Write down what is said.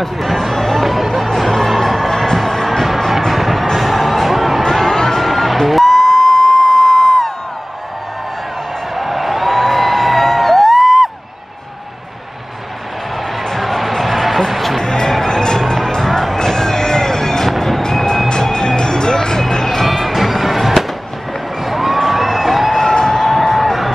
よしこっち